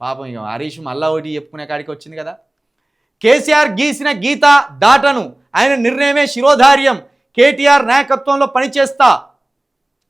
పాపం ఇక హరీష్ మళ్ళా ఒకటి చెప్పుకునే కాడికి వచ్చింది కదా. కేసీఆర్ గీసిన గీత దాటను. ఆయన నిర్ణయమే శిరోధార్యం. కేటీఆర్ నాయకత్వంలో పనిచేస్తా.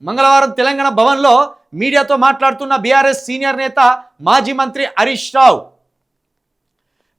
మంగళవారం తెలంగాణ భవన్లో మీడియాతో మాట్లాడుతున్న బీఆర్ఎస్ సీనియర్ నేత మాజీ మంత్రి హరీష్ రావు.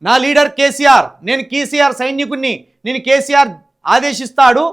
నా లీడర్ కేసీఆర్ నేను కేసీఆర్ సైనికుడిని నేను కేసీఆర్ ఆదేశిస్తాడు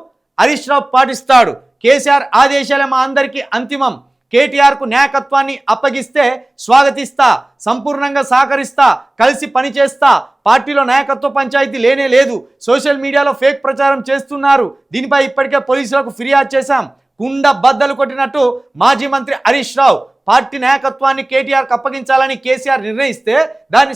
హరీష్ రావు పాటిస్తాడు. కేసీఆర్ ఆదేశాలే మా అందరికీ అంతిమం. కేటీఆర్కు నాయకత్వాన్ని అప్పగిస్తే స్వాగతిస్తా సంపూర్ణంగా సహకరిస్తా కలిసి పనిచేస్తా. పార్టీలో నాయకత్వ పంచాయతీ లేనే లేదు. సోషల్ మీడియాలో ఫేక్ ప్రచారం చేస్తున్నారు. దీనిపై ఇప్పటికే పోలీసులకు ఫిర్యాదు చేశాం. కుండ బద్దలు కొట్టినట్టు మాజీ మంత్రి హరీష్ రావు పార్టీ నాయకత్వాన్ని కేటీఆర్కు అప్పగించాలని కేసీఆర్ నిర్ణయిస్తే దాన్ని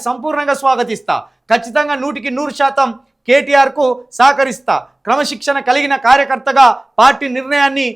సంపూర్ణంగా స్వాగతిస్తా. ఖచ్చితంగా నూటికి నూరు శాతం కేటీఆర్కు సహకరిస్తా. క్రమశిక్షణ కలిగిన కార్యకర్తగా పార్టీ నిర్ణయాన్ని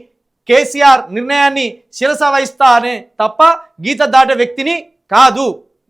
కేసీఆర్ నిర్ణయాన్ని శిరస వహిస్తా అనే తప్ప గీత దాటే వ్యక్తిని కాదు.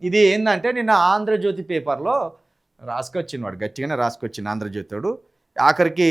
ఇది ఏంటంటే నిన్న ఆంధ్రజ్యోతి పేపర్లో రాసుకొచ్చినవాడు గట్టిగానే రాసుకొచ్చింది ఆంధ్రజ్యోతిడు ఆఖరికి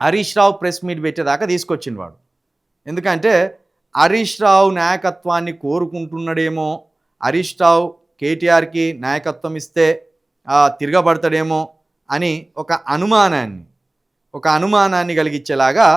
హరీష్ రావు ప్రెస్ మీట్ పెట్టేదాకా తీసుకొచ్చినవాడు. ఎందుకంటే హరీష్ రావు నాయకత్వాన్ని కోరుకుంటున్నాడేమో హరీష్ రావు కేటీఆర్కి నాయకత్వం ఇస్తే తిరగబడతాడేమో అని ఒక అనుమానాన్ని ఒక అనుమానాన్ని కలిగించేలాగా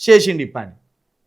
చేసిండు ఈ పని.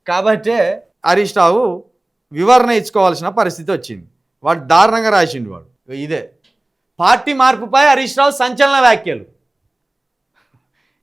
కాబట్టే హరీష్ రావు వివరణ ఇచ్చుకోవాల్సిన పరిస్థితి వచ్చింది. వాడు దారుణంగా రాసిండు వాడు. ఇదే. పార్టీ మార్పుపై హరీష్ రావు సంచలన వ్యాఖ్యలు.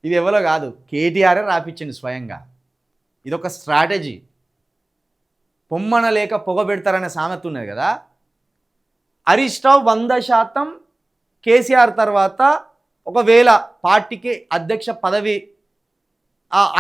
ఇది ఎవరో కాదు. కేటీఆరే రాపించింది స్వయంగా. ఇదొక స్ట్రాటజీ. పొమ్మన లేక పొగ పెడతారనే సామెత ఉన్నది కదా. హరీష్ రావు వంద శాతం కేసీఆర్ తర్వాత ఒకవేళ పార్టీకి అధ్యక్ష పదవి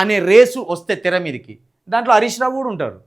అనే రేసు వస్తే తెర మీదకి. దాంట్లో హరీష్ రావు కూడా ఉంటారు.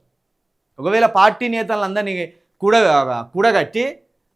ఒకవేళ పార్టీ నేతలందరినీ కూడ కూడగట్టి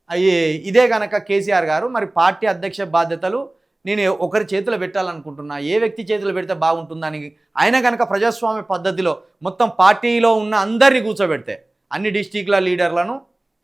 అయ్యి ఇదే కనుక కేసీఆర్ గారు మరి పార్టీ అధ్యక్ష బాధ్యతలు నేను ఒకరి చేతిలో పెట్టాలనుకుంటున్నా ఏ వ్యక్తి చేతిలో పెడితే బాగుంటుందని ఆయన కనుక ప్రజాస్వామ్య పద్ధతిలో మొత్తం పార్టీలో ఉన్న అందరినీ కూర్చోబెడితే అన్ని డిస్టిక్ల లీడర్లను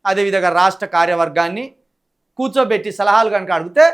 అదేవిధంగా రాష్ట్ర కార్యవర్గాన్ని కూర్చోబెట్టి సలహాలు కనుక అడిగితే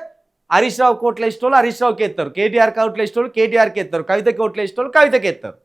హరీష్ రావు కోట్లు వేసేటోళ్ళు హరీష్ రావుకి ఎత్తారు. కేటీఆర్ కోట్లు వేసేటోళ్ళు కేటీఆర్కి ఎత్తారు. కవిత కోట్లు వేసేటోళ్ళు కవితకి ఎత్తారు.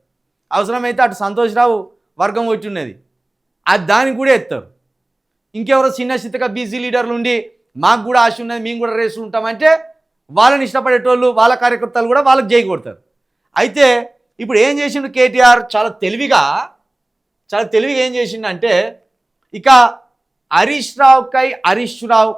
అవసరమైతే అటు సంతోష్ రావు వర్గం వచ్చి ఉన్నది అది దానికి కూడా ఎత్తారు. ఇంకెవరో చిన్న చిత్తగా బీసీ లీడర్లు ఉండి మాకు కూడా ఆశ ఉన్నది మేము కూడా రేసులు ఉంటామంటే వాళ్ళని ఇష్టపడేటోళ్ళు వాళ్ళ కార్యకర్తలు కూడా వాళ్ళకి జై కొడతారు. అయితే ఇప్పుడు ఏం చేసిండు కేటీఆర్? చాలా తెలివిగా చాలా తెలివిగా ఏం చేసిండంటే ఇక హరీష్ రావుకై హరీష్ రావు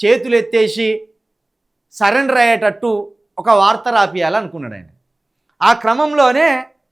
చేతులు ఎత్తేసి సరెండర్ అయ్యేటట్టు ఒక వార్త రాపియాలనుకున్నాడు ఆయన ఆ క్రమంలోనే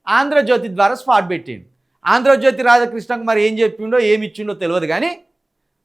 ఆంధ్రజ్యోతి ద్వారా స్పాట్ పెట్టిండు. ఆంధ్రజ్యోతి రాధాకృష్ణకు మరి ఏం చెప్పిండో ఏమి ఇచ్చిండో తెలియదు కానీ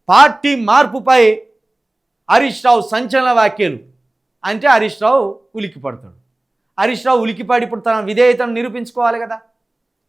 పార్టీ మార్పుపై హరీష్ రావు సంచలన వ్యాఖ్యలు అంటే హరీష్ రావు ఉలికి పడతాడు. హరీష్ రావు ఉలికిపడి ఇప్పుడు తన విధేయతను నిరూపించుకోవాలి కదా.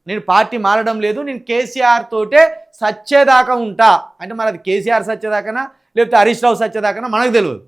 నేను పార్టీ మారడం లేదు నేను కేసీఆర్ తోటే సచ్చేదాకా ఉంటా. అంటే మరి అది కేసీఆర్ సచ్చేదాకానా లేకపోతే హరీష్ రావు సచ్చేదాకానా మనకు తెలియదు.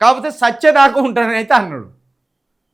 కాకపోతే సచ్చేదాకా ఉంటానని అయితే అన్నాడు.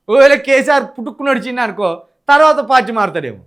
ఒకవేళ కేసీఆర్ పుట్టుకు చిన్న అనుకో తర్వాత పార్టీ మారుతాడేమో.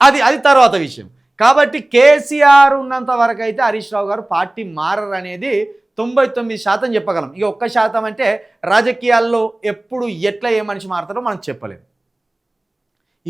అది అది తర్వాత విషయం. కాబట్టి కేసీఆర్ ఉన్నంత వరకు అయితే హరీష్ రావు గారు పార్టీ మారరు అనేది తొంభై తొమ్మిది శాతం చెప్పగలం. ఇక ఒక్క శాతం అంటే రాజకీయాల్లో ఎప్పుడు ఎట్లా ఏ మనిషి మారుతారో మనం చెప్పలేము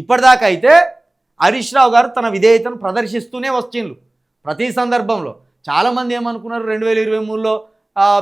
ఇప్పటిదాకా అయితే హరీష్ రావు గారు తన విధేయతను ప్రదర్శిస్తూనే వచ్చిండ్రు ప్రతి సందర్భంలో. చాలామంది ఏమనుకున్నారు? రెండు వేల ఇరవై మూడులో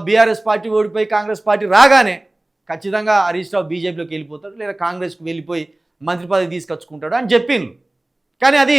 బీఆర్ఎస్ పార్టీ ఓడిపోయి కాంగ్రెస్ పార్టీ రాగానే ఖచ్చితంగా హరీష్ రావు బీజేపీలోకి వెళ్ళిపోతాడు లేదా కాంగ్రెస్కి వెళ్ళిపోయి మంత్రి పదవి తీసుకొచ్చుకుంటాడు అని చెప్పిండ్రు కానీ అది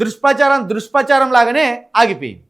దుష్ప్రచారం దుష్ప్రచారం లాగానే ఆగిపోయింది.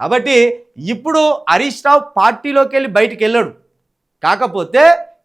కాబట్టి ఇప్పుడు హరీష్ రావు పార్టీలోకి వెళ్ళి బయటికి వెళ్ళాడు. కాకపోతే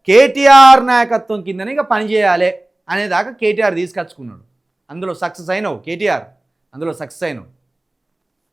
కేటీఆర్ నాయకత్వం కిందనే ఇక పనిచేయాలి అనేదాకా కేటీఆర్ తీసుకొచ్చుకున్నాడు. అందులో సక్సెస్ అయినావు కేటీఆర్ అందులో సక్సెస్ అయినావు.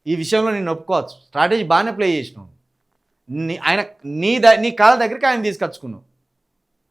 ఈ విషయంలో నేను ఒప్పుకోవచ్చు. స్ట్రాటజీ బాగానే ప్లే చేసినావు నీ ఆయన నీ ద నీ కాళ్ళ దగ్గరికి ఆయన తీసుకొచ్చుకున్నావు.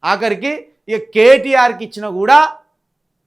ఆఖరికి ఇక కేటీఆర్కి ఇచ్చిన కూడా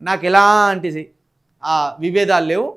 నాకు ఎలాంటి విభేదాలు లేవు.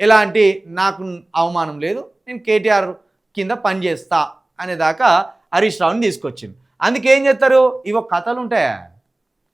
ఎలాంటి నాకు అవమానం లేదు. నేను కేటీఆర్ కింద పనిచేస్తా అనేదాకా హరీష్ రావుని తీసుకొచ్చింది అందుకే ఏం చేస్తారు? ఇవో కథలు ఉంటాయా?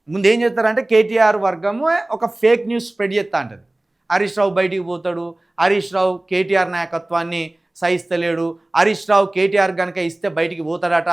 ముందు ఏం చేస్తారంటే కేటీఆర్ వర్గము ఒక ఫేక్ న్యూస్ స్ప్రెడ్ చేస్తా ఉంటుంది హరీష్ రావు బయటికి పోతాడు. హరీష్ రావు కేటీఆర్ నాయకత్వాన్ని సహిస్తలేడు. హరీష్ రావు కేటీఆర్ కనుక ఇస్తే బయటికి పోతాడట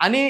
అని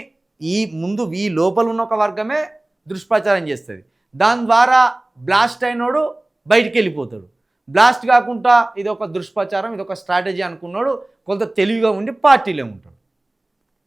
ఈ ముందు ఈ లోపల ఉన్న ఒక వర్గమే దుష్ప్రచారం చేస్తుంది. దాని ద్వారా బ్లాస్ట్ అయినోడు బయటికి వెళ్ళిపోతాడు. బ్లాస్ట్ కాకుండా ఇది ఒక దుష్ప్రచారం ఇది ఒక స్ట్రాటజీ అనుకున్నాడు కొంత తెలివిగా ఉండి పార్టీలో ఉంటాడు.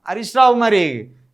హరీష్ రావు మరి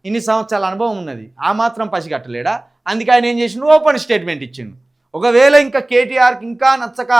ఇన్ని సంవత్సరాల అనుభవం ఉన్నది. ఆ మాత్రం పసిగట్టలేడా? అందుకే ఆయన ఏం చేసిండు? ఓపెన్ స్టేట్మెంట్ ఇచ్చిండు. ఒకవేళ ఇంకా కేటీఆర్కి ఇంకా నచ్చక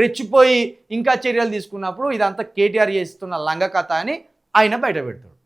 రెచ్చిపోయి ఇంకా చర్యలు తీసుకున్నప్పుడు ఇదంతా కేటీఆర్ చేస్తున్న లంగ కథ అని ఆయన బయట పెడతాడు.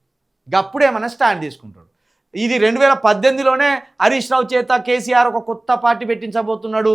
గప్పుడు స్టాండ్ తీసుకుంటాడు. ఇది రెండు వేల పద్దెనిమిదిలోనే హరీష్ రావు చేత కేసీఆర్ ఒక కొత్త పార్టీ పెట్టించబోతున్నాడు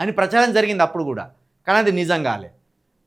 అని ప్రచారం జరిగింది అప్పుడు కూడా. కానీ అది నిజం కాలే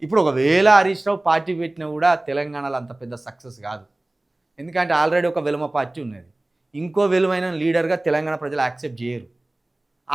ఇప్పుడు ఒకవేళ హరీష్ రావు పార్టీ పెట్టినా కూడా తెలంగాణలో అంత పెద్ద సక్సెస్ కాదు. ఎందుకంటే ఆల్రెడీ ఒక వెలుమ పార్టీ ఉన్నది. ఇంకో విలువైన లీడర్గా తెలంగాణ ప్రజలు యాక్సెప్ట్ చేయరు.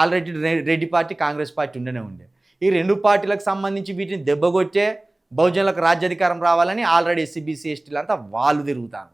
Already Reddy party Congress party ఉండనే ఉండే. ఈ రెండు పార్టీలకు సంబంధించి వీటిని దెబ్బగొట్టే బహుజనులకు రాజ్యాధికారం రావాలని ఆల్రెడీ ఎస్సీబీసీ ఎస్టీలు అంతా వాళ్ళు తిరుగుతాను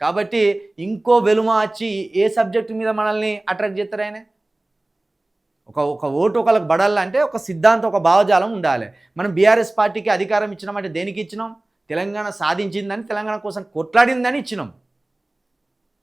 కాబట్టి ఇంకో వెలుమ వచ్చి ఏ సబ్జెక్టు మీద మనల్ని అట్రాక్ట్ చేస్తారు ఆయన? ఒక ఒక ఓటు ఒకళ్ళకి పడాలంటే ఒక సిద్ధాంతం ఒక భావజాలం ఉండాలి. మనం బీఆర్ఎస్ పార్టీకి అధికారం ఇచ్చినామంటే దేనికి ఇచ్చినాం? తెలంగాణ సాధించిందని తెలంగాణ కోసం కొట్లాడిందని ఇచ్చినాం.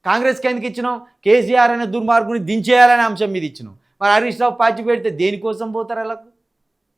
కాంగ్రెస్కి ఎందుకు ఇచ్చినాం? కేసీఆర్ అనే దుర్మార్గుని దించేయాలనే అంశం మీద ఇచ్చినాం. మరి హరీష్ రావు పార్టీ పెడితే దేనికోసం పోతారు వాళ్ళకు?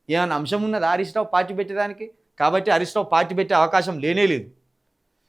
ఏమైనా అంశం ఉన్నది? హరీష్ రావు పార్టీ పెట్టడానికి? కాబట్టి హరీష్ రావు పార్టీ పెట్టే అవకాశం లేనే లేదు.